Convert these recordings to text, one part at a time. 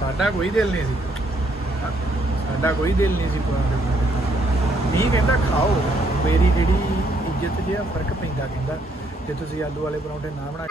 ਸਾਡਾ ਕੋਈ ਦਿਲ ਨਹੀਂ ਸੀ। ਸਾਡਾ ਕੋਈ ਦਿਲ ਨਹੀਂ ਸੀ ਦਾ ਨਹੀਂ ਕਹਿੰਦਾ ਖਾਓ ਮੇਰੀ ਜਿਹੜੀ ਇੱਜ਼ਤ ਜਿਹਾ ਫ਼ਰਕ ਪੈਂਦਾ ਕਹਿੰਦਾ। ਜੇ ਤੁਸੀਂ ਆਲੂ ਵਾਲੇ ਪਰੌਂਠੇ ਨਾ ਬਣਾ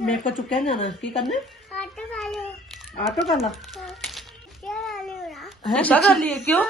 ਮੇਰੇ ਕੋ ਚੁੱਕਿਆ ਜਾਣਾ। ਕੀ ਕਰਨਾ? ਆਟੇ ਖਾ ਲਿਓ। ਆਟੋ ਕਰ ਲਾ। ਕੀ ਲਿਓ ਨਾ ਹੈ ਕਰ ਲਈ ਕਿਉਂ?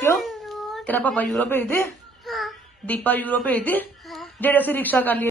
ਕਿਉਂ? ਤੇਰਾ ਪਾਪਾ ਯੂਰੋ ਭੇਜ ਦੇ ਹਾਂ। ਦੀਪਾ ਯੂਰੋ ਭੇਜ ਦੇ ਹਾਂ। ਜਿਹੜੇ ਅਸੀਂ ਰਿਕਸ਼ਾ ਕਰ ਲਈਏ।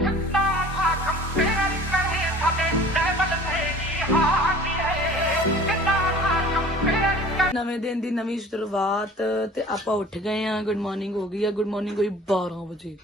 ਨਵੇਂ ਦਿਨ ਦੀ ਨਵੀਂ ਸ਼ੁਰੂਆਤ ਤੇ ਆਪਾਂ ਉੱਠ ਗਏ ਆ ਗੁੱਡ ਮਾਰਨਿੰਗ ਹੋ ਗਈ ਆ। ਗੁੱਡ ਮਾਰਨਿੰਗ ਹੋਈ 12 ਵਜੇ।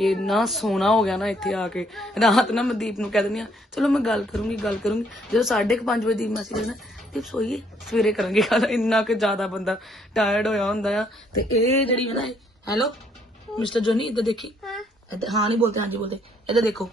ਇੰਨਾ ਸੋਹਣਾ ਹੋ ਗਿਆ ਨਾ ਇੱਥੇ ਆ ਕੇ। ਰਾਤ ਨਾ ਮੈਂ ਨੂੰ ਕਹਿ ਦਿੰਦੀ ਆ ਚਲੋ ਮੈਂ ਗੱਲ ਕਰੂੰਗੀ ਗੱਲ ਕਰੂੰਗੀ। ਜਦੋਂ 5:30 ਵਜੇ ਦੀਪ ਮਾਸੀ ਕਹਿੰਦਾ, ਦੀਪ ਸੋਈਏ, ਸਵੇਰੇ ਕਰਾਂਗੇ ਗੱਲ। ਇੰਨਾ ਕਿ ਜ਼ਿਆਦਾ ਬੰਦਾ ਟਾਇਰਡ ਹੋਇਆ ਹੁੰਦਾ ਆ। ਤੇ ਇਹ ਜਿਹੜੀ ਹੈ ਨਾ, ਹੈਲੋ, ਮਿਸਟਰ ਜੋਨੀ, ਇੱਧਰ ਦੇਖੀ? ਹਾਂ ਇੱਧਰ ਨਹੀਂ ਬੋਲਦੇ, ਹਾਂਜੀ ਬੋਲਦੇ। ਇੱਧਰ ਦੇਖੋ।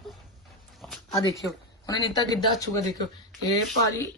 ਆ ਦੇਖਿਓ। ਉਹਨੇ ਨੀਤਾ ਕਿੱਦਾਂ ਅੱਛੂਗਾ ਦੇਖਿਓ। ਇਹ ਭਾਜੀ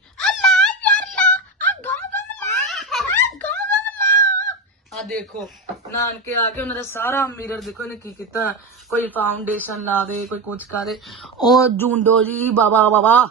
ਆ ਦੇਖੋ, ਨਾਨਕੇ ਆ ਕੇ ਉਹਨਾਂ ਦਾ ਸਾਰਾ ਮਿਰਰ ਦੇਖੋ ਇਹਨੇ ਕੀ ਕੀਤਾ? ਕੋਈ ਫਾਊਂਡੇਸ਼ਨ ਲਾ ਕੋਈ ਕੁਝ ਕਰੇ। ਉਹ ਜੁੰਡੋ ਜੀ, ਬਾਬਾ ਬਾਬਾ।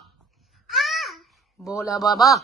ਬੋਲਾ ਬਾਬਾ।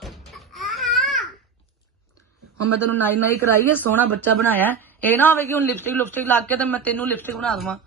ਹੁਣ ਮੈਂ ਤੈਨੂੰ ਨਾਈ ਨਾਈ ਕਰਾਈ ਹੈ ਸੋਹਣਾ ਬੱਚਾ ਬਣਾਇਆ। ਇਹ ਨਾ ਹੋਵੇ ਕਿ ਹੁਣ ਲਿਪਸਟਿਕ ਲਿਪਸਟਿਕ ਲਾ ਕੇ ਤੇ ਮੈਂ ਤੈਨੂੰ ਲਿਪਸਟਿਕ ਬਣਾ ਦਵਾਂ।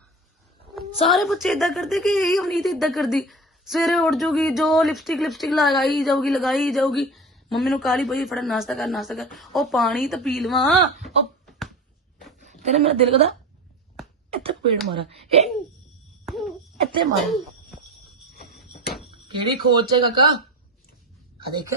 ਸਾਰੇ ਬੱਚੇ ਇਦਾਂ ਕਰਦੇ ਕਿ ਇਹ ਤੇ ਇਦਾਂ ਕਰਦੀ। ਸਵੇਰੇ ਉੱਠ ਜੂਗੀ, ਜੋ ਲਿਪਸਟਿਕ ਲਿਪਸਟਿਕ ਲਗਾਈ ਜਾਊਗੀ ਲਗਾਈ ਜਾਊਗੀ। ਮੰਮੀ ਨੂੰ ਕਾਲੀ ਪਈ ਫੜ ਨਾਸ਼ਤਾ ਕਰ ਨਾਸ਼ਤਾ ਕਰ ਉਹ ਪਾਣੀ ਤਾਂ ਪੀ ਲਵਾਂ। ਉਹ ਤੇਰੇ ਮੇਰਾ ਦਿਲ ਕਰਦਾ ਇੱਥੇ ਪੇੜ ਮਾਰਾ ਇਹ ਇੱਥੇ ਮਾਰਾ। ਕਿਹੜੀ ਖੋਜ ਹੈ ਕਾਕਾ? ਆ ਦੇਖ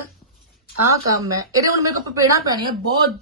ਆ ਕੰਮ ਹੈ। ਇਹਦੇ ਹੁਣ ਮੇਰੇ ਕੋਲ ਪੇੜਾਂ ਪੈਣੀਆਂ ਬਹੁਤ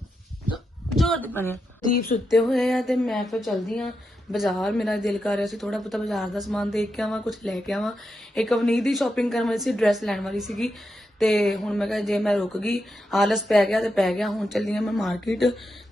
ਜ਼ੋਰ ਦੀ ਪੈਣੀਆਂ। ਦੀਪ ਸੁੱਤੇ ਹੋਏ ਆ ਤੇ ਮੈਂ ਫਿਰ ਚਲਦੀ ਆ। ਬਾਜ਼ਾਰ ਮੇਰਾ ਦਿਲ ਕਰ ਰਿਹਾ ਸੀ ਥੋੜਾ ਬਹੁਤਾ ਬਾਜ਼ਾਰ ਦਾ ਸਮਾਨ ਦੇਖ ਕੇ ਆਵਾਂ ਕੁਝ ਲੈ ਕੇ ਆਵਾਂ। ਇੱਕ ਅਵਨੀਤ ਦੀ ਸ਼ਾਪਿੰਗ ਕਰਨ ਵਾਲੀ ਸੀ ਡਰੈਸ ਲੈਣ ਵਾਲੀ ਸੀਗੀ। ਤੇ ਹੁਣ ਮੈਂ ਕਿਹਾ ਜੇ ਮੈਂ ਰੁਕ ਗਈ, ਆਲਸ ਪੈ ਗਿਆ ਤੇ ਪੈ ਗਿਆ, ਹੁਣ ਚੱਲੀ ਆ ਮੈਂ ਮਾਰਕੀਟ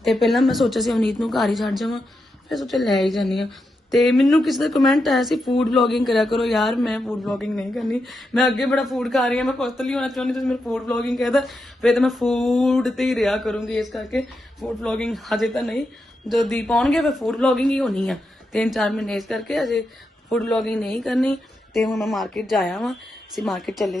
ਤੇ ਪਹਿਲਾਂ ਮੈਂ ਸੋਚਿਆ ਸੀ ਅਵਨੀਤ ਨੂੰ ਘਰ ਹੀ ਛੱਡ ਜਾਵਾਂ, ਫਿਰ ਸੋਚਿਆ ਲੈ ਹੀ ਜਾਨੀ ਆ। ਤੇ ਮੈਨੂੰ ਕਿਸੇ ਦਾ ਕਮੈਂਟ ਆਇਆ ਸੀ ਫੂਡ ਵਲੌਗਿੰਗ ਕਰਿਆ ਕਰੋ, ਯਾਰ ਮੈਂ ਫੂਡ ਵਲੌਗਿੰਗ ਨਹੀਂ ਕਰਨੀ, ਮੈਂ ਅੱਗੇ ਬੜਾ ਫੂਡ ਖਾ ਰਹੀ ਹਾਂ ਮੈਂ ਪਤਲੀ ਹੋਣਾ ਚਾਹੁੰਦੀ, ਤੁਸੀਂ ਮੈਨੂੰ ਫੂਡ ਵਲੌਗਿੰਗ ਕਹਿਦਾ ਫਿਰ ਤਾਂ ਮੈਂ ਫੂਡ ਤੇ ਹੀ ਰਿਹਾ ਕਰੂੰਗੀ ਇਸ ਕਰਕੇ ਫੂਡ ਵਲੌਗਿੰਗ ਹਜੇ ਤਾਂ ਨਹੀਂ, ਜਦੋਂ ਦੀਪ ਆਉਣਗੇ, ਫਿਰ ਫੂਡ ਵਲੌਗਿੰਗ ਹੀ ਹੋਣੀ ਆ, ਤਿੰਨ ਚਾਰ ਮਹੀਨੇ ਇਸ ਕਰਕੇ ਅਜੇ ਫੂਡ ਵਲੌਗਿੰਗ ਨਹੀਂ ਕਰਨੀ, ਤੇ ਹੁਣ ਮੈਂ ਮਾਰਕੀਟ ਜਾਇਆ ਵਾਂ ਅਸੀਂ ਮਾਰਕੀਟ ਚੱਲੇ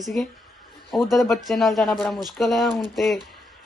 ਸੀਗੇ। ਉਧਰ ਦੇ ਬੱਚੇ ਨਾਲ ਜਾਣਾ ਬੜਾ ਮੁਸ਼ਕਲ ਹੈ ਹੁਣ ਤੇ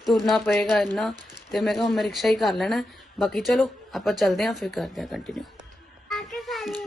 ਤੁਰਨਾ ਪਏਗਾ ਇੰਨਾ ਤੇ ਮੈਂ ਕਿਹਾ ਹੁਣ ਮੈਂ ਰਿਕਸ਼ਾ ਹੀ ਕਰ ਲੈਣਾ। ਬਾਕੀ ਚਲੋ ਆਪਾਂ ਚੱਲਦੇ ਆਂ ਫਿਰ ਕਰਦੇ ਆਂ ਕੰਟੀਨਿਊ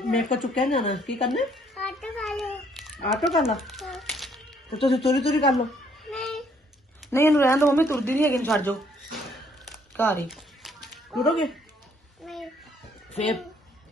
ਮੇਰੇ ਕੋ ਚੁੱਕਿਆ ਜਾਣਾ ਕੀ ਕਰਨਾ ਆਟੇ ਖਾ ਲਿਓ ਆਟੋ ਕਰ ਲਾ ਹਾਂ ਤੇ ਤੁਸੀਂ ਤੁਰੀ ਤੁਰੀ ਕਰ ਲਓ। ਨਹੀਂ। ਨਹੀਂ ਇਹਨੂੰ ਰਹਿਣ ਦੋ ਮੰਮੀ ਤੁਰਦੀ ਨਹੀਂ ਹੈਗੀ ਇਹਨੂੰ ਛੱਡ ਜਾਓ। ਘਰ ਹੀ। ਤੁਰੋਗੇ? ਨਹੀਂ। ਫੇਰ?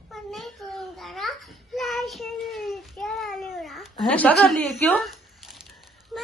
ਪਰ ਨਹੀਂ ਕਰੂੰਗਾ ਨਾ ਫਲੈਸ਼ ਕੀ ਖਾ ਲਿਓ ਨਾ ਹੈ ਕਰ ਲਈਏ ਕਿਉਂ?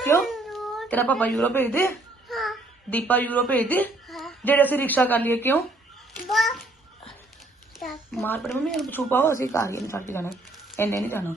ਕਿਉਂ ਰੋਟ ਤੇਰਾ ਪਾਪਾ ਯੂਰੋ ਭੇਜ ਦੇ ਹਾਂ ਦੀਪਾ ਯੂਰੋ ਭੇਜ ਦੇ ਹਾਂ ਜਿਹੜੇ ਅਸੀਂ ਰਿਕਸ਼ਾ ਕਰ ਲਈਏ ਕਿਉਂ ਬਸ ਤੱਕ ਮਾਰ ਪੜੇ ਮੰਮੀ ਇਹਨੂੰ ਛੂ ਪਾਓ ਅਸੀਂ ਘਰ ਹੀ ਨਹੀਂ ਛੱਡ ਕੇ ਜਾਣਾ ਇੰਨੇ ਨਹੀਂ ਜਾਣਾ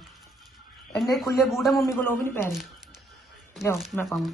ਇੰਨੇ ਖੁੱਲੇ ਬੂਟ ਆ ਮੰਮੀ ਕੋਲ ਉਹ ਵੀ ਨਹੀਂ ਪੈ ਰਹੇ ਲਿਆਓ ਮੈਂ ਪਾਵਾਂ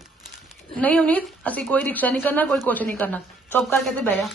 ਨਹੀਂ ਉਮੀਦ ਅਸੀਂ ਕੋਈ ਰਿਕਸ਼ਾ ਨਹੀਂ ਕਰਨਾ ਕੋਈ ਕੁਛ ਨਹੀਂ ਕਰਨਾ ਚੁੱਪ ਕਰਕੇ ਤੇ ਬਹਿ ਜਾ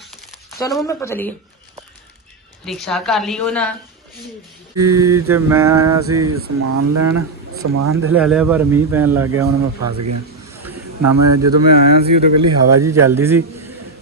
ਚਲੋ ਜੀ ਤੇ ਮੈਂ ਆਇਆ ਸੀ ਸਮਾਨ ਲੈਣ, ਸਮਾਨ ਤੇ ਲੈ ਲਿਆ, ਪਰ ਮੀਂਹ ਪੈਣ ਲੱਗ ਗਿਆ, ਹੁਣ ਮੈਂ ਫਸ ਗਿਆ। ਨਾ ਮੈਂ, ਜਦੋਂ ਮੈਂ ਆਇਆ ਸੀ, ਉਦੋਂ ਕੱਲੀ ਹਵਾ ਜੀ ਚੱਲਦੀ ਸੀ,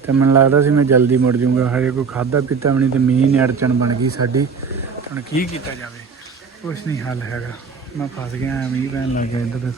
ਤੇ ਮੈਨੂੰ ਲੱਗਦਾ ਸੀ ਮੈਂ ਜਲਦੀ ਮੁੜ ਜਾਊਂਗਾ। ਹਰੇ ਕੋਈ ਖਾਦਾ ਪੀਤਾ ਵੀ ਤੇ ਮੀਂਹ ਨੇ ਅੜਚਣ ਬਣ ਗਈ ਸਾਡੀ। ਹੁਣ ਕੀ ਕੀਤਾ ਜਾਵੇ? ਕੁਛ ਨਹੀਂ ਹੱਲ ਹੈਗਾ। ਮੈਂ ਫਸ ਗਿਆ, ਮੀਂਹ ਪੈਣ ਲੱਗ ਗਿਆ ਇੱਧਰ। ਦੇਖੋ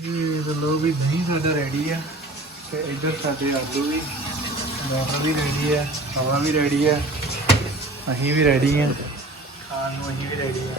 ਜੀ ਲੋ ਵੀ ਦਹੀਂ ਸਾਡਾ ਰੈਡੀ ਆ, ਤੇ ਇੱਧਰ ਸਾਡੇ ਆਲੂ ਵੀ। ਮੋਟਰ ਵੀ ਰੈਡੀ ਹੈ ਹਵਾ ਵੀ ਰੈਡੀ ਹੈ ਅਸੀਂ ਵੀ ਰੈਡੀ ਹਾਂ ਖਾਣ ਨੂੰ ਅਸੀਂ ਵੀ ਰੈਡੀ ਆ।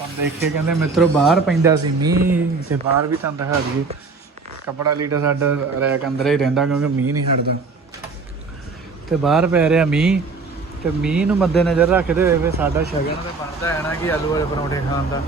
ਹੁਣ ਦੇਖੇ ਕਹਿੰਦੇ ਮਿੱਤਰੋ ਬਾਹਰ ਪੈਂਦਾ ਸੀ, ਮੀਂਹ ਤੇ ਬਾਹਰ ਵੀ ਤੁਹਾਨੂੰ ਦਿਖਾ ਦਈਏ ਕਪੜਾ ਲੀੜਾ ਸਾਡਾ ਰੈਕ ਅੰਦਰ ਹੀ ਰਹਿੰਦਾ, ਕਿਉਂਕਿ ਮੀਂਹ ਨਹੀਂ ਹਟਦਾ। ਤੇ ਬਾਹਰ ਪੈ ਰਿਹਾ ਮੀਂਹ, ਤੇ ਮੀਂਹ ਨੂੰ ਮੱਦੇ ਨਜ਼ਰ ਰੱਖਦੇ ਹੋਏ ਫਿਰ ਸਾਡਾ ਸ਼ਗਨ ਤੇ ਬਣਦਾ ਹੈ ਨਾ ਕਿ ਆਲੂ ਵਾਲੇ ਪਰੌਂਠੇ ਖਾਣ ਦਾ।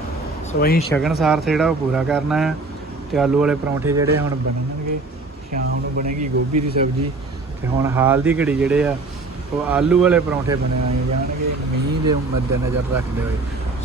ਸੋ ਅਸੀਂ ਸ਼ਗਨ ਸਾਰਥ ਜਿਹੜਾ ਉਹ ਪੂਰਾ ਕਰਨਾ ਹੈ, ਤੇ ਆਲੂ ਵਾਲੇ ਪਰੌਂਠੇ ਜਿਹੜੇ ਹੁਣ ਬਣਨਗੇ, ਸ਼ਾਮ ਨੂੰ ਬਣੇਗੀ ਗੋਭੀ ਦੀ ਸਬਜ਼ੀ। ਤੇ ਹੁਣ ਹਾਲ ਦੀ ਘੜੀ ਜਿਹੜੇ ਆ, ਉਹ ਆਲੂ ਵਾਲੇ ਪਰੌਂਠੇ ਬਣਾਏ ਜਾਣਗੇ ਮੀਂਹ ਦੇ ਮੱਦੇਨਜ਼ਰ ਰੱਖਦੇ ਹੋਏ।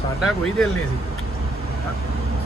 ਸਾਡਾ ਕੋਈ ਦਿਲ ਨਹੀਂ ਸੀ।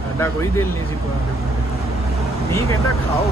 ਸਾਡਾ ਕੋਈ ਦਿਲ ਨਹੀਂ ਸੀ ਪਰੌਂਠੇ ਖਾਣ ਮੀਂਹ ਕਹਿੰਦਾ ਖਾਓ।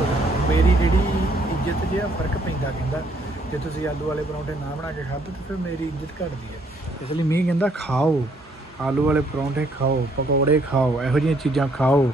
ਮੇਰੀ ਜਿਹੜੀ ਇੱਜ਼ਤ ਜਿਹਾ ਫ਼ਰਕ ਪੈਂਦਾ ਕਹਿੰਦਾ। ਜੇ ਤੁਸੀਂ ਆਲੂ ਵਾਲੇ ਪਰੌਂਠੇ ਨਾ ਬਣਾ ਕੇ ਖਾਧੇ, ਤਾਂ ਫਿਰ ਮੇਰੀ ਇੱਜ਼ਤ ਘਟਦੀ ਹੈ। ਇਸ ਲਈ ਮੀਂਹ ਕਹਿੰਦਾ ਖਾਓ। ਆਲੂ ਵਾਲੇ ਪਰੌਂਠੇ ਖਾਓ, ਪਕੌੜੇ ਖਾਓ, ਇਹੋ ਜਿਹੀਆਂ ਚੀਜ਼ਾਂ ਖਾਓ।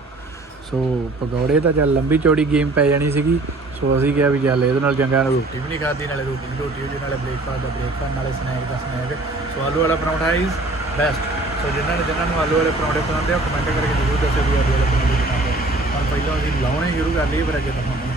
ਸੋ ਪਕੌੜੇ ਤਾਂ ਚੱਲ ਲੰਬੀ ਚੌੜੀ ਗੇਮ ਪੈ ਜਾਣੀ ਸੀਗੀ। ਸੋ ਅਸੀਂ ਕਿਹਾ ਵੀ ਚੱਲ ਇਹਦੇ ਨਾਲ ਚੰਗਾ ਰੋਟੀ ਵੀ ਨਹੀਂ ਖਾਦੀ ਨਾਲੇ ਰੋਟੀ ਦੀ ਰੋਟੀ ਉਹਦੇ ਨਾਲੇ ਬ੍ਰੇਕਫਾਸਟ ਦਾ ਬ੍ਰੇਕਫਾਸਟ ਨਾਲੇ ਸਨੈਕ ਦਾ ਸਨੈਕ ਸੋ ਆਲੂ ਵਾਲਾ ਪਰੌਂਠਾ ਇਜ਼ ਬੈਸਟ ਸੋ ਜਿਨ੍ਹਾਂ ਨੇ ਜਿਨ੍ਹਾਂ ਨੂੰ ਆਲੂ ਵਾਲੇ ਪਰੌਂਠੇ ਪਸੰਦ ਆ ਕਮੈਂਟ ਕਰਕੇ ਜ਼ਰੂਰ ਦੱਸਿਓ ਵੀ ਆਲੂ ਵਾਲੇ ਪਰੌਂਠੇ ਪਸੰਦ ਆ। ਪਰ ਪਹਿਲਾਂ ਅਸੀਂ ਲਾਉਣੇ ਸ਼ੁਰੂ ਕਰ ਲਈਏ, ਫਿਰ ਅੱਗੇ ਦਿਖਾਉਂਦੇ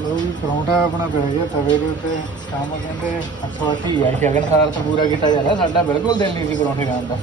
ਲੋ ਵੀ ਪਰੌਂਠਾ ਆਪਣਾ ਪੈ ਗਿਆ ਤਵੇ ਦੇ ਉੱਤੇ। ਕੰਮ ਕਹਿੰਦੇ ਅੱਛਾ ਠੀਕ ਯਾਰ ਸ਼ਗਨ ਸਾਰ ਤਾਂ ਪੂਰਾ ਕੀਤਾ ਜਾਂਦਾ ਸਾਡਾ ਬਿਲਕੁਲ ਦਿਲ ਨਹੀਂ ਸੀ ਪਰੌਂਠੇ ਖਾਣ ਦਾ।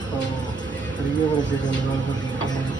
ਸੋ ਕਰੀਏ ਫਿਰ ਅੱਗੇ ਗੱਲਬਾਤ। ਫਿਰ ਪਕਾਈਏ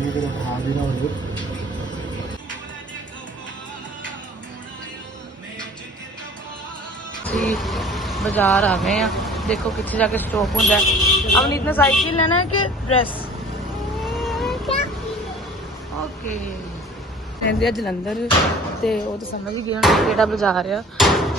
ਨਾ ਹੋ ਬਾਜ਼ਾਰ ਆ ਆ। ਦੇਖੋ ਕਿੱਥੇ ਜਾ ਕੇ ਸਟਾਪ ਹੁੰਦਾ ਹੈ। ਨੇ ਸਾਈਕਲ ਲੈਣਾ ਹੈ ਕਿ ਡਰੈਸ ਓਕੇ ਕਹਿੰਦੇ ਆ ਜਲੰਧਰ ਤੇ ਉਹ ਤਾਂ ਸਮਝ ਹੀ ਗਿਆ ਕਿਹੜਾ ਬਾਜ਼ਾਰ ਆ।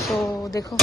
ਸੋ ਦੇਖੋ,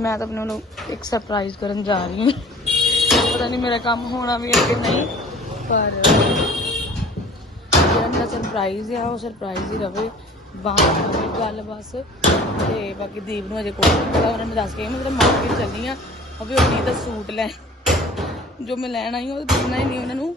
ਮੈਂ ਤਾਂ ਆਪਣੇ ਨੂੰ ਇੱਕ ਸਰਪ੍ਰਾਈਜ਼ ਕਰਨ ਜਾ ਰਹੀ ਹਾਂ। ਪਤਾ ਨਹੀਂ ਮੇਰਾ ਕੰਮ ਹੋਣਾ ਵੀ ਹੈ ਕਿ ਨਹੀਂ, ਪਰ ਜਿਹੜਾ ਮੇਰਾ ਸਰਪ੍ਰਾਈਜ਼ ਆ, ਉਹ ਸਰਪ੍ਰਾਈਜ਼ ਹੀ ਰਵੇ। ਬਾਹਰ ਗੱਲ ਬਸ। ਤੇ ਬਾਕੀ ਦੀਪ ਨੂੰ ਅਜੇ ਕੋਈ ਨਹੀਂ ਪਤਾ, ਉਹਨਾਂ ਨੇ ਦੱਸ ਕੇ ਮੈਂ ਮਾਰਕੀਟ ਚੱਲੀ ਆ। ਅਭੀ ਉਹ ਦਾ ਸੂਟ ਲੈ। ਜੋ ਮੈਂ ਲੈਣ ਆਈ, ਉਹ ਦੇਣਾ ਹੀ ਨਹੀਂ ਉਹਨਾਂ ਨੂੰ।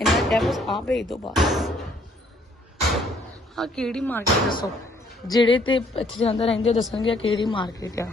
ਇਹਨਾਂ ਡੈਪਸ ਆ ਭੇਜ ਦੋ ਬਸ ਆ ਕਿਹੜੀ ਮਾਰਕੀਟ ਦੱਸੋ? ਜਿਹੜੇ ਤੇ ਇੱਥੇ ਜਾਂਦਾ ਰਹਿੰਦੇ ਦੱਸਣਗੇ ਕਿਹੜੀ ਮਾਰਕੀਟ ਆ।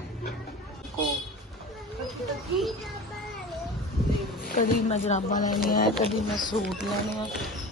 ਕਦੀ ਮੈਂ ਜਰਾਬਾਂ ਲੈਣੀਆਂ, ਕਦੀ ਮੈਂ ਸੂਟ ਲੈਣੇ ਆ।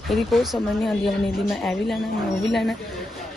ਕਦੀ ਕੋਈ ਸਮਝ ਨਹੀਂ ਆਉਂਦੀ ਆਪਣੀ ਦੀ, ਮੈਂ ਇਹ ਵੀ ਲੈਣਾ, ਮੈਂ ਉਹ ਵੀ ਲੈਣਾ।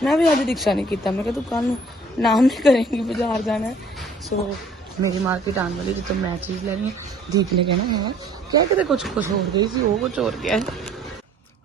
ਮੈਂ ਵੀ ਅੱਜ ਰਿਕਸ਼ਾ ਨਹੀਂ ਕੀਤਾ। ਮੈਂ ਕਿਹਾ ਤੂੰ ਕੱਲ ਨੂੰ ਨਾਮ ਨਹੀਂ ਕਰੇਂਗੀ, ਬਾਜ਼ਾਰ ਜਾਣਾ ਸੋ ਮੇਰੀ ਮਾਰਕੀਟ ਆਉਣ ਵਾਲੀ ਜਿੱਥੇ ਮੈਂ ਚੀਜ਼ ਲੈਣੀ ਹੈ। ਦੀਪ ਨੇ ਕਹਿਣਾ, ਹੈ, ਕਿਹਾ ਕਿਤੇ ਕੁਝ ਕੁਝ ਹੋਰ ਗਈ ਸੀ, ਉਹ ਕੁਝ ਹੋਰ ਗਿਆ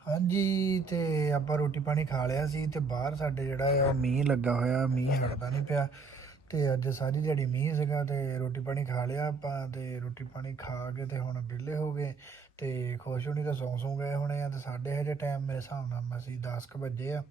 ਹਾਂਜੀ, ਤੇ ਆਪਾਂ ਰੋਟੀ ਪਾਣੀ ਖਾ ਲਿਆ ਸੀ ਤੇ ਬਾਹਰ ਸਾਡੇ ਜਿਹੜਾ ਆ, ਮੀਂਹ ਲੱਗਾ ਹੋਇਆ, ਮੀਂਹ ਹਟਦਾ ਨਹੀਂ ਪਿਆ। ਤੇ ਅੱਜ ਸਾਰੀ ਦਿਹਾੜੀ ਮੀਂਹ ਸੀਗਾ ਤੇ ਰੋਟੀ ਪਾਣੀ ਖਾ ਲਿਆ ਆਪਾਂ ਤੇ ਰੋਟੀ ਪਾਣੀ ਖਾ ਕੇ ਤੇ ਹੁਣ ਵਿਹਲੇ ਹੋ ਗਏ ਤੇ ਖੁਸ਼ ਹੋਣੀ ਤਾਂ ਸੌਂ ਸੌਂ ਗਏ ਹੋਣੇ ਆ ਤੇ ਸਾਡੇ ਹਜੇ ਟਾਈਮ ਮੇਰੇ ਹਿਸਾਬ ਨਾਲ ਅਸੀਂ 10 ਕੁ ਵਜੇ ਆ।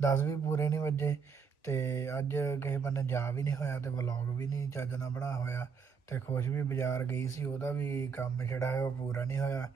10 ਵੀ ਪੂਰੇ ਨਹੀਂ ਵੱਜੇ ਤੇ ਅੱਜ ਕਿਸੇ ਬੰਨੇ ਜਾ ਵੀ ਨਹੀਂ ਹੋਇਆ ਤੇ ਵਲੌਗ ਵੀ ਨਹੀਂ ਚੱਜ ਨਾਲ ਬਣਾ ਹੋਇਆ ਤੇ ਖੁਸ਼ ਵੀ ਬਾਜ਼ਾਰ ਗਈ ਸੀ, ਉਹਦਾ ਵੀ ਕੰਮ ਜਿਹੜਾ ਹੈ ਉਹ ਪੂਰਾ ਨਹੀਂ ਹੋਇਆ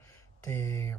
ਤੇ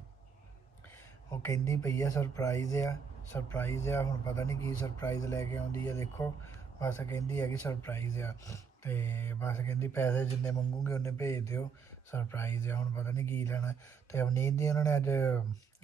ਉਹ ਕਹਿੰਦੀ ਪਈ ਆ ਸਰਪ੍ਰਾਈਜ਼ ਆ ਸਰਪ੍ਰਾਈਜ਼ ਆ, ਹੁਣ ਪਤਾ ਨਹੀਂ ਕੀ ਸਰਪ੍ਰਾਈਜ਼ ਲੈ ਕੇ ਆਉਂਦੀ ਆ, ਦੇਖੋ। ਬਸ ਕਹਿੰਦੀ ਹੈ ਕਿ ਸਰਪ੍ਰਾਈਜ਼ ਆ। ਤੇ ਬਸ ਕਹਿੰਦੀ ਪੈਸੇ ਜਿੰਨੇ ਮੰਗੂਗੇ ਉਹਨੇ ਭੇਜ ਦਿਓ ਸਰਪ੍ਰਾਈਜ਼ ਆ। ਹੁਣ ਪਤਾ ਨਹੀਂ ਕੀ ਲੈਣਾ। ਤੇ ਅਵਨੀਤ ਦੀ ਉਹਨਾਂ ਨੇ ਅੱਜ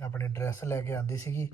ਆਪਣੀ ਡਰੈਸ ਲੈ ਕੇ ਆਂਦੀ ਸੀਗੀ।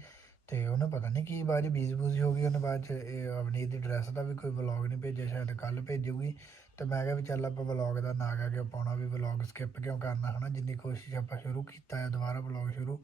ਤੇ ਉਹਨੇ ਪਤਾ ਨਹੀਂ ਕੀ ਬਾਅਦ 'ਚ ਬੀਜ ਬੂਜ਼ੀ ਹੋ ਗਈ। ਉਹਨੇ ਬਾਅਦ ਚ ਇਹ ਅਵਨੀਤ ਦੀ ਡਰੈਸ ਦਾ ਵੀ ਕੋਈ ਵਲੌਗ ਨਹੀਂ ਭੇਜਿਆ। ਸ਼ਾਇਦ ਕੱਲ ਭੇਜੂਗੀ ਤੇ ਮੈਂ ਕਿਹਾ ਵੀ ਚੱਲ ਆਪਾਂ ਵਲੌਗ ਦਾ ਨਾ ਗਾ ਕੇ ਪਾਉਣਾ ਵੀ ਵਲੌਗ ਸਕਿਪ ਕਿਉਂ ਕਰਨਾ, ਹਨਾ? ਜਿੰਨੀ ਕੋਸ਼ਿਸ਼ ਆਪਾਂ ਸ਼ੁਰੂ ਕੀਤਾ ਹੈ, ਦੁਬਾਰਾ ਵਲੌਗ ਸ਼ੁਰੂ,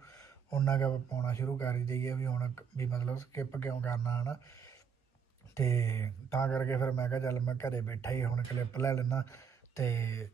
ਉਹਨਾਂ ਕਾ ਪਾਉਣਾ ਸ਼ੁਰੂ ਕਰ ਹੀ ਦਈਏ ਵੀ ਹੁਣ ਵੀ ਮਤਲਬ ਸਕਿਪ ਕਿਉਂ ਕਰਨਾ, ਹਨਾ? ਅਤੇ ਤਾਂ ਕਰਕੇ ਫਿਰ ਮੈਂ ਕਿਹਾ ਚੱਲ ਮੈਂ ਘਰ ਬੈਠਾ ਹੀ ਹੁਣ ਕਲਿੱਪ ਲੈ ਲੈਂਦਾ ਅਤੇ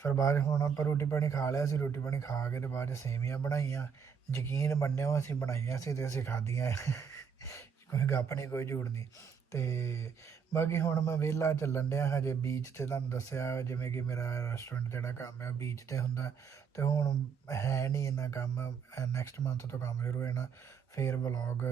ਫਿਰ ਬਾਅਦ 'ਚ ਹੁਣ ਆਪਾਂ ਰੋਟੀ ਪਾਣੀ ਖਾ ਲਿਆ ਸੀ, ਰੋਟੀ ਪਾਣੀ ਖਾ ਕੇ ਅਤੇ ਬਾਅਦ 'ਚ ਸੇਵੀਆਂ ਬਣਾਈਆਂ। ਯਕੀਨ ਮੰਨਿਓ ਅਸੀਂ ਬਣਾਈਆਂ ਸੀ ਅਤੇ ਅਸੀਂ ਖਾਧੀਆਂ। ਕੋਈ ਗੱਪ ਨਹੀਂ ਕੋਈ ਝੂਠ ਨਹੀਂ ਅਤੇ ਬਾਕੀ ਹੁਣ ਮੈਂ ਵਿਹਲਾ ਚੱਲਣ ਡਿਆ ਹਜੇ ਬੀਚ ਤੇ ਤੁਹਾਨੂੰ ਦੱਸਿਆ, ਜਿਵੇਂ ਕਿ ਮੇਰਾ ਰੈਸਟੋਰੈਂਟ ਜਿਹੜਾ ਕੰਮ ਹੈ ਬੀਚ ਤੇ ਹੁੰਦਾ। ਤੇ ਹੁਣ ਹੈ ਨਹੀਂ ਇੰਨਾ ਕੰਮ ਨੈਕਸਟ ਮੰਥ ਤੋਂ ਕੰਮ ਸ਼ੁਰੂ ਹੋ ਜਾਣਾ। ਫਿਰ ਵਲੋਗ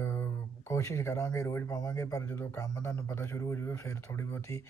ਕੋਸ਼ਿਸ਼ ਕਰਾਂਗੇ, ਰੋਜ਼ ਪਾਵਾਂਗੇ, ਪਰ ਜਦੋਂ ਕੰਮ ਤੁਹਾਨੂੰ ਪਤਾ ਸ਼ੁਰੂ ਹੋ ਜਾਵੇ, ਫਿਰ ਥੋੜੀ ਬਹੁਤੀ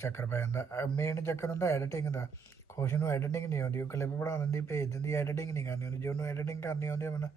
ਚੱਕਰ ਪੈ ਜਾਂਦਾ। ਮੇਨ ਚੱਕਰ ਹੁੰਦਾ ਐਡੀਟਿੰਗ ਦਾ। ਖੁਸ਼ ਨੂੰ ਐਡੀਟਿੰਗ ਨਹੀਂ ਆਉਂਦੀ, ਉਹ ਕਲਿੱਪ ਬਣਾ ਦਿੰਦੀ, ਭੇਜ ਦਿੰਦੀ ਐਡੀਟਿੰਗ ਨਹੀਂ ਕਰਨੀ ਆਉਂਦੀ ਜੇ ਉਹਨੂੰ ਐਡੀਟਿੰਗ ਕਰਨੀ ਆਉਂਦੀ ਹੈ ਮਨ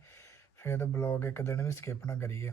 ਫਿਰ ਤਾਂ ਬਲੌਗ ਇੱਕ ਦਿਨ ਵੀ ਸਕਿਪ ਨਾ ਕਰੀਏ।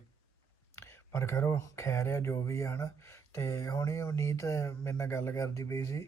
ਪਰ ਕਰੋ ਖੈਰ ਆ, ਜੋ ਵੀ ਆ, ਹਨਾ। ਤੇ ਹੁਣੀ ਉਨੀਤ ਮੇਰੇ ਨਾਲ ਗੱਲ ਕਰਦੀ ਪਈ ਸੀ,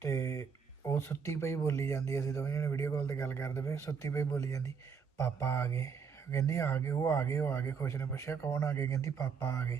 ਤੇ ਉਹ ਸੁੱਤੀ ਪਈ ਬੋਲੀ ਜਾਂਦੀ ਅਸੀਂ ਦੋਵੇਂ ਜਣੇ ਵੀਡੀਓ ਕਾਲ ਤੇ ਗੱਲ ਕਰਦੇ ਪਏ, ਸੁੱਤੀ ਪਈ ਬੋਲੀ ਜਾਂਦੀ, ਪਾਪਾ ਆ ਗਏ। ਕਹਿੰਦੀ ਆ ਗਏ, ਉਹ ਆ ਗਏ, ਉਹ ਆ ਗਏ, ਖੁਸ਼ ਨੇ ਪੁੱਛਿਆ ਕੌਣ ਆ ਗਏ? ਕਹਿੰਦੀ ਪਾਪਾ ਆ ਗਏ।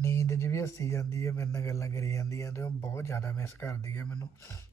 ਨੀਂਦ 'ਚ ਵੀ ਹੱਸੀ ਜਾਂਦੀ ਹੈ, ਮੇਰੇ ਨਾਲ ਗੱਲਾਂ ਕਰੀ ਜਾਂਦੀ ਹੈ ਤੇ ਉਹ ਬਹੁਤ ਜ਼ਿਆਦਾ ਮਿਸ ਕਰਦੀ ਹੈ ਮੈਨੂੰ।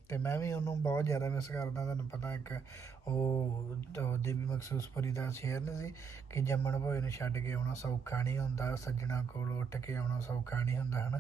ਤੇ ਮੈਂ ਵੀ ਉਹਨੂੰ ਬਹੁਤ ਜ਼ਿਆਦਾ ਮਿਸ ਕਰਦਾ, ਤੁਹਾਨੂੰ ਪਤਾ ਇੱਕ ਉਹ ਉਹ ਦੇਵੀ ਮਖਸੂਸਪੁਰੀ ਦਾ ਸ਼ੇਰ ਨਹੀਂ ਸੀ ਕਿ ਜੰਮਣ ਭੋਏ ਨੂੰ ਛੱਡ ਕੇ ਆਉਣਾ ਸੌਖਾ ਨਹੀਂ ਹੁੰਦਾ, ਸੱਜਣਾ ਕੋਲ ਉੱਠ ਕੇ ਆਉਣਾ ਸੌਖਾ ਨਹੀਂ ਹੁੰਦਾ, ਹਨਾ?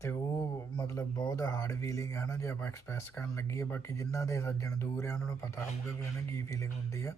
ਤੇ ਉਹ ਮਤਲਬ ਬਹੁਤ ਹਾਰਡ ਫੀਲਿੰਗ ਹੈ ਨਾ ਜੇ ਆਪਾਂ ਐਕਸਪ੍ਰੈਸ ਕਰਨ ਲੱਗੀਏ ਬਾਕੀ ਜਿਨ੍ਹਾਂ ਦੇ ਸੱਜਣ ਦੂਰ ਆ ਉਹਨਾਂ ਨੂੰ ਪਤਾ ਹੋਊਗਾ ਵੀ ਉਹਨਾਂ ਕੀ ਫੀਲਿੰਗ ਹੁੰਦੀ ਆ।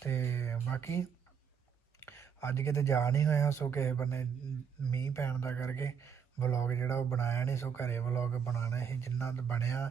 ਤੇ ਬਾਕੀ ਅੱਜ ਕਿਤੇ ਜਾ ਨਹੀਂ ਹੋਇਆ, ਸੋ ਕਿਸੇ ਬੰਨੇ ਮੀਂਹ ਪੈਣ ਦਾ ਕਰਕੇ ਵਲੌਗ ਜਿਹੜਾ ਉਹ ਬਣਾਇਆ ਨਹੀਂ, ਸੋ ਘਰੇ ਵਲੌਗ ਬਣਾਉਣਾ ਸੀ ਜਿੰਨਾ ਬਣਿਆ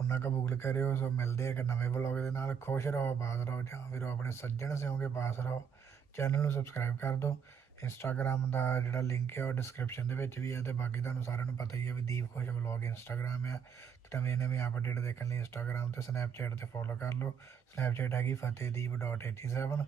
ਉਹਨਾਂ ਕਬੂਲ ਕਰਿਓ, ਸੋ ਮਿਲਦੇ ਆ ਇੱਕ ਨਵੇਂ ਵਲੌਗ ਦੇ ਨਾਲ। ਖੁਸ਼ ਰਹੋ, ਆਬਾਦ ਰਹੋ, ਜਾਂ ਫਿਰ ਆਪਣੇ ਸੱਜਣ ਸਿਓਗੇ ਪਾਸ ਰਹੋ। ਚੈਨਲ ਨੂੰ ਸਬਸਕ੍ਰਾਈਬ ਕਰ ਦਿਓ। ਇੰਸਟਾਗ੍ਰam ਦਾ ਜਿਹੜਾ ਲਿੰਕ ਹੈ ਉਹ ਡਿਸਕ੍ਰਿਪਸ਼ਨ ਦੇ ਵਿੱਚ ਵੀ ਹੈ ਤੇ ਬਾਕੀ ਤੁਹਾਨੂੰ ਸਾਰਿਆਂ ਨੂੰ ਪਤਾ ਹੀ ਹੈ ਵੀ ਦੀਪ ਖੁਸ਼ ਵਲੌਗ ਇੰਸਟਾਗ੍ਰam ਆ। ਤੇ ਨਵੇਂ ਨਵੇਂ ਅਪਡੇਟ ਦੇਖਣ ਲਈ ਇੰਸਟਾਗ੍ਰam ਤੇ ਸਨੈਪਚੈਟ ਤੇ ਫੋਲੋ ਕਰ ਲਓ। ਸਨੈਪਚੈਟ ਹੈਗੀ ਫਤਿਹਦੀਪ.87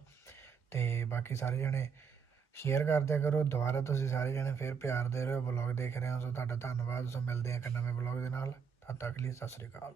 ਤੇ ਬਾਕੀ ਸਾਰੇ ਜਣੇ ਸ਼ੇਅਰ ਕਰਦਿਆ ਕਰੋ। ਦੁਬਾਰਾ ਤੁਸੀਂ ਸਾਰੇ ਜਣੇ ਫਿਰ ਪਿਆਰ ਦੇ ਰਹੇ। ਹੋ ਵਲੌਗ ਦੇਖ ਰਹੇ ਹੋ, ਸੋ ਤੁਹਾਡਾ ਧੰਨਵਾਦ। ਸੋ ਮਿਲਦੇ ਹਾਂ ਇੱਕ ਨਵੇਂ ਵਲੌਗ ਦੇ ਨਾਲ। ਤਦ ਤੱਕ ਲਈ ਸਤਿ ਸ੍ਰੀ ਅਕਾਲ।